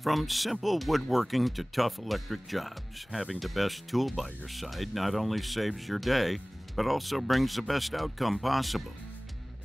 From simple woodworking to tough electric jobs, having the best tool by your side not only saves your day, but also brings the best outcome possible.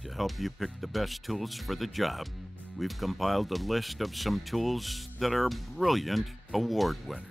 To help you pick the best tools for the job, we've compiled a list of some tools that are brilliant award winners.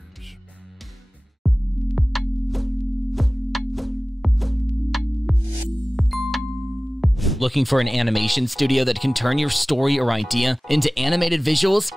Looking for an animation studio that can turn your story or idea into animated visuals?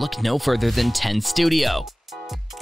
Look no further than 10 Studio.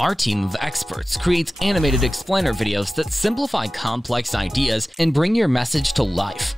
Our team of experts creates animated explainer videos that simplify complex ideas and bring your message to life.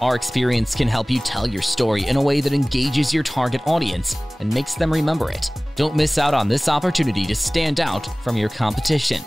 Our experience can help you tell your story in a way that engages your target audience and makes them remember it. Don't miss out on this opportunity to stand out from your competition.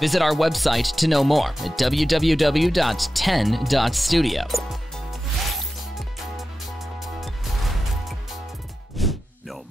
Visit our website to know more at www.10.studio.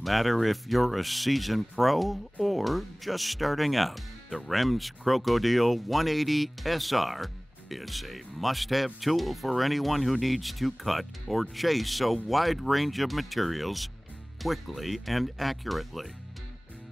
matter if you're a seasoned pro or just starting out, the REMS Krokodil 180 SR is a must have tool for anyone who needs to cut or chase a wide range of materials quickly and accurately.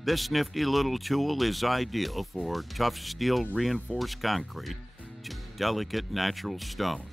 This nifty little tool is ideal for tough steel reinforced concrete to delicate natural stone,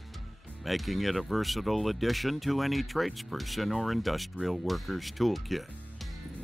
making it a versatile addition to any tradesperson or industrial worker's toolkit.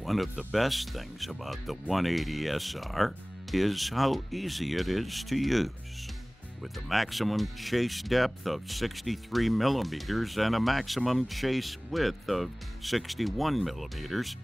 One of the best things about the 180SR is how easy it is to use. With a maximum chase depth of 63 millimeters and a maximum chase width of 61 millimeters,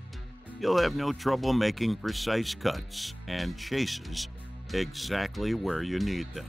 you'll have no trouble making precise cuts and chases exactly where you need them.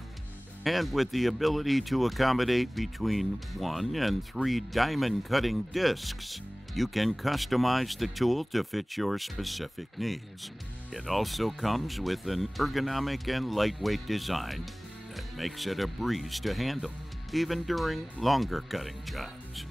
And with the ability to accommodate between one and three diamond cutting discs, you can customize the tool to fit your specific needs. It also comes with an ergonomic and lightweight design that makes it a breeze to handle, even during longer cutting jobs.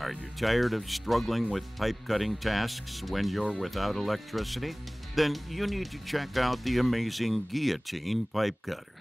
Are you tired of struggling with pipe cutting tasks when you're without electricity? Then you need to check out the amazing Guillotine Pipe Cutter.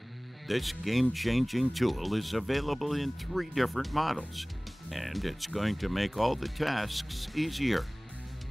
This game changing tool is available in three different models, and it's going to make all the tasks easier.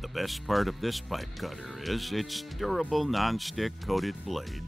The best part of this pipe cutter is its durable non-stick coated blade,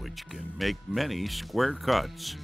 which can make many square cuts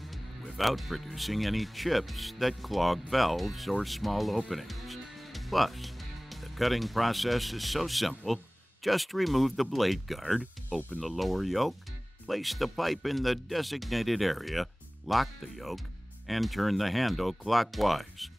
without producing any chips that clog valves or small openings. Plus, the cutting process is so simple, just remove the blade guard, open the lower yoke, place the pipe in the designated area, lock the yoke, and turn the handle clockwise.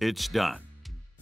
It's done.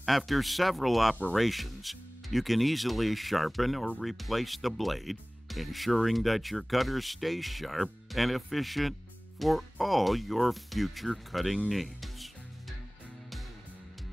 After several operations, you can easily sharpen or replace the blade, ensuring that your cutter stays sharp and efficient for all your future cutting needs.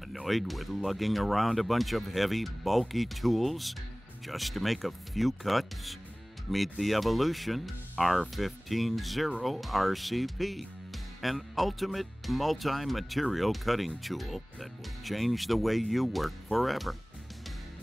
Annoyed with lugging around a bunch of heavy, bulky tools just to make a few cuts? Meet the Evolution R150 RCP, an ultimate multi material cutting tool that will change the way you work forever.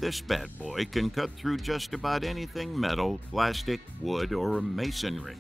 This bad boy can cut through just about anything metal, plastic, wood, or masonry.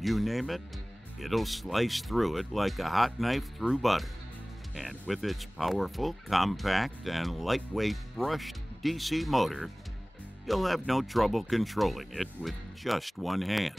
You name it, it'll slice through it like a hot knife through butter. And with its powerful, compact, and lightweight brushed DC motor, you'll have no trouble controlling it with just one hand.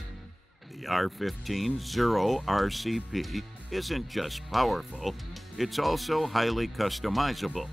The R150 RCP isn't just powerful, it's also highly customizable.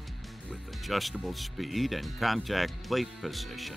With adjustable speed and contact plate position,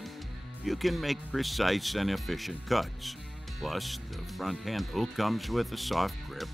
you can make precise and efficient cuts. Plus, the front handle comes with a soft grip,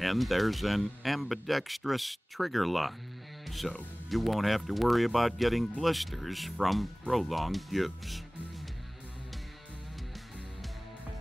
and there's an ambidextrous trigger lock, so you won't have to worry about getting blisters from prolonged use.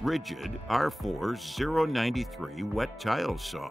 RIDGID R4 093 wet tile saw.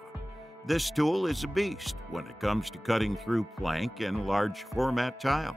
This tool is a beast when it comes to cutting through plank and large format tile.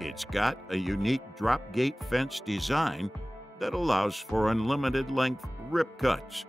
It's got a unique drop gate fence design that allows for unlimited length rip cuts.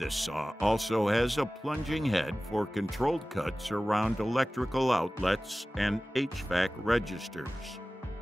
This saw also has a plunging head for controlled cuts around electrical outlets and HVAC registers.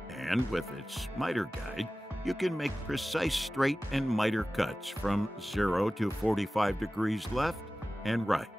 And with its miter guide, you can make precise straight and miter cuts from 0 to 45 degrees left and right.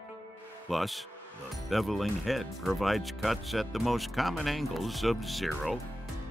Plus, the beveling head provides cuts at the most common angles of 0,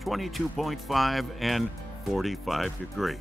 22.5, and 45 degrees.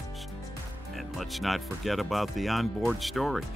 And let's not forget about the onboard storage.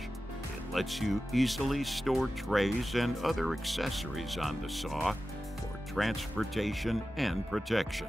It lets you easily store trays and other accessories on the saw for transportation and protection.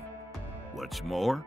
What's more,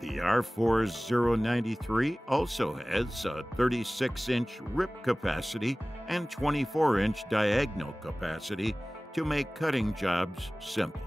the R4093 also has a 36 inch rip capacity and 24 inch diagonal capacity to make cutting jobs simple.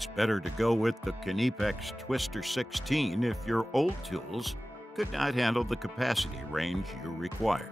It's better to go with the Knipex Twistor 16 if your old tools could not handle the capacity range you require.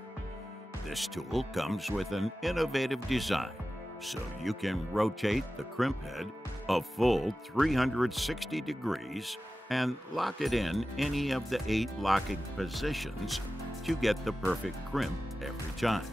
This tool comes with an innovative design so you can rotate the crimp head a full 360 degrees and lock it in any of the eight locking positions to get the perfect crimp every time.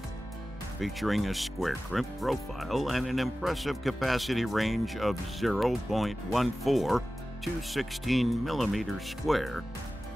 Featuring a square crimp profile and an impressive capacity range of 0.14 to 16 millimeters square,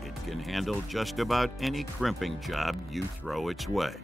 it can handle just about any crimping job you throw its way.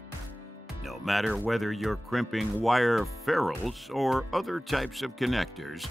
No matter whether you're crimping wire ferrules or other types of connectors,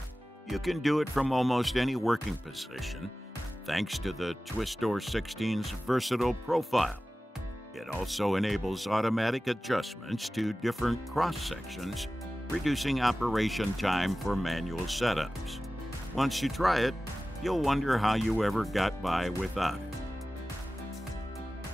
you can do it from almost any working position thanks to the Twistor 16's versatile profile. It also enables automatic adjustments to different cross sections, reducing operation time for manual setups. Once you try it, you'll wonder how you ever got by without it.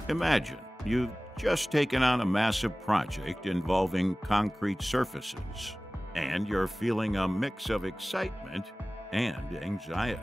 Imagine you've just taken on a massive project involving concrete surfaces and you're feeling a mix of excitement and anxiety.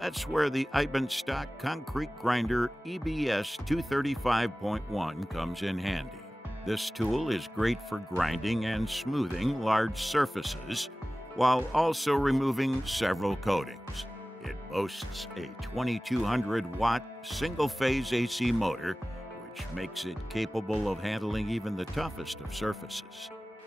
That's where the Eibenstock Concrete Grinder EBS 235.1 comes in handy. This tool is great for grinding and smoothing large surfaces while also removing several coatings. It boasts a 2200 watt single phase AC motor, which makes it capable of handling even the toughest of surfaces.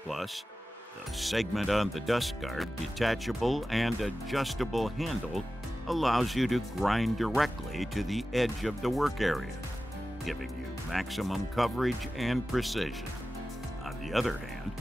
Plus, the segment on the dust guard, detachable and adjustable handle, allows you to grind directly to the edge of the work area, giving you maximum coverage and precision. On the other hand,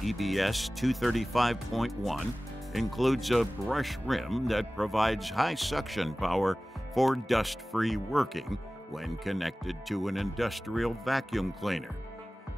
the EBS 235.1 includes a brush rim that provides high suction power for dust free working when connected to an industrial vacuum cleaner.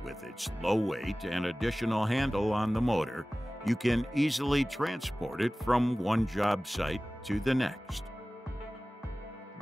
With its low weight and additional handle on the motor, you can easily transport it from one job site to the next.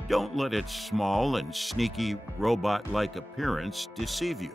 Don't let its small and sneaky robot like appearance deceive you.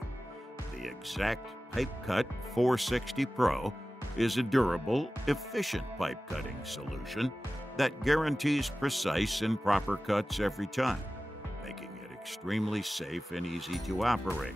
The exact Pipe Cut 460 Pro is a durable, efficient pipe cutting solution that guarantees precise and proper cuts every time, making it extremely safe and easy to operate.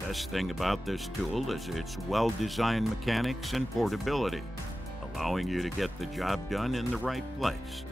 Best thing about this tool is its well-designed mechanics and portability, allowing you to get the job done in the right place.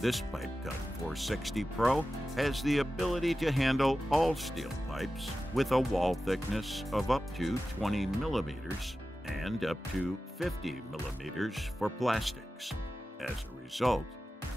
This Pipe Cut 460 Pro has the ability to handle all steel pipes with a wall thickness of up to 20 millimeters and up to 50 millimeters for plastics. As a result,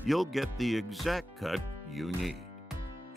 you'll get the exact cut you need.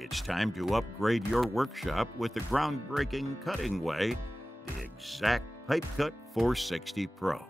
It's time to upgrade your workshop with the groundbreaking cutting way, the Exact Pipe Cut 460 Pro.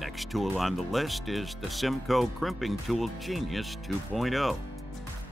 Next tool on the list is the CIMCO Crimping Tool Genius 2.0.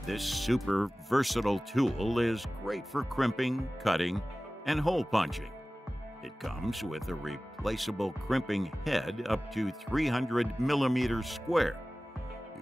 This super versatile tool is great for crimping, cutting, and hole punching. It comes with a replaceable crimping head up to 300 millimeters square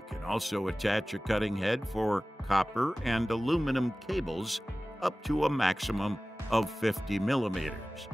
can also attach a cutting head for copper and aluminum cables up to a maximum of 50 millimeters.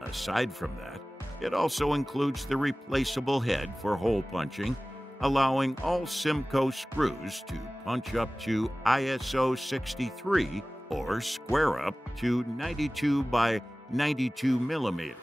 Aside from that, it also includes the replaceable head for hole punching, allowing all CIMCO screws to punch up to ISO 63 or square up to 92 by 92 millimeters.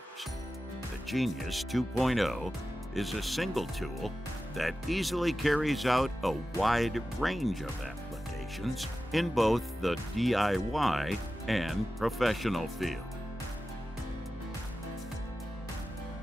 The Genius 2.0 is a single tool that easily carries out a wide range of applications in both the DIY and professional field.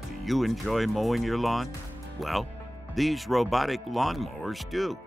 Do you enjoy mowing your lawn? Well, these robotic lawnmowers do.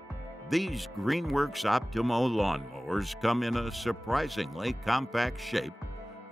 These Greenworks Optimow lawnmowers come in a surprisingly compact shape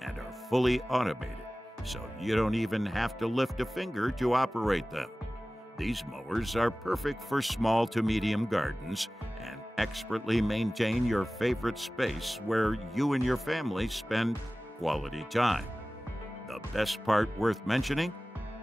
and are fully automated so you don't even have to lift a finger to operate them. These mowers are perfect for small to medium gardens and expertly maintain your favorite space where you and your family spend quality time. The best part worth mentioning?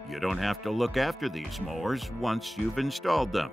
You don't have to look after these mowers once you've installed them.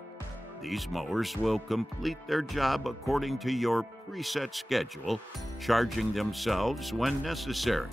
These mowers will complete their job according to your preset schedule, charging themselves when necessary.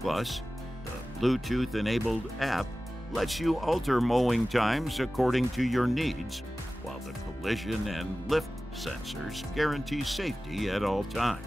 Plus, the Bluetooth enabled app lets you alter mowing times according to your needs, while the collision and lift sensors guarantee safety at all times.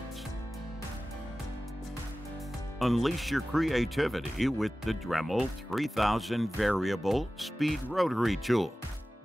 Unleash your creativity with the Dremel 3000 Variable Speed Rotary Tool.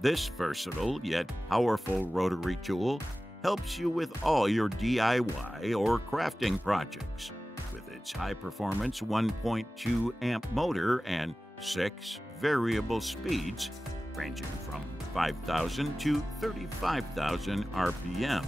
This versatile yet powerful rotary tool helps you with all your DIY or crafting projects. With its high performance 1.2 amp motor and six variable speeds ranging from 5,000 to 35,000 RPM,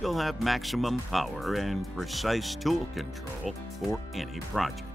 you'll have maximum power and precise tool control for any project.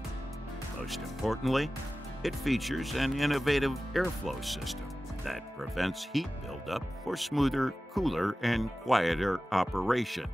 Most importantly, it features an innovative airflow system that prevents heat buildup for smoother, cooler, and quieter operation.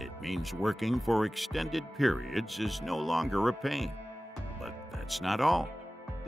It means working for extended periods is no longer a pain. But that's not all.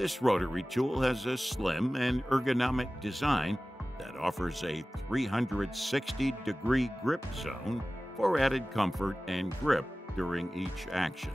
This rotary tool has a slim and ergonomic design that offers a 360 degree grip zone for added comfort and grip during each action.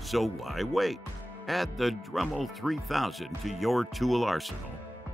So why wait? Add the Dremel 3000 to your tool arsenal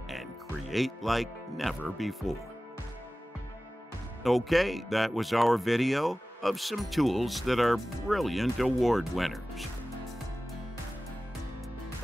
and create like never before. Okay, that was our video of some tools that are brilliant award winners.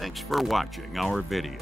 Thanks for watching our video.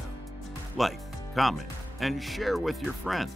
Like, comment, and share with your friends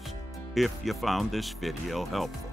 if you found this video helpful.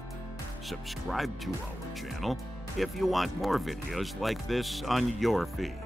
Subscribe to our channel if you want more videos like this on your feed.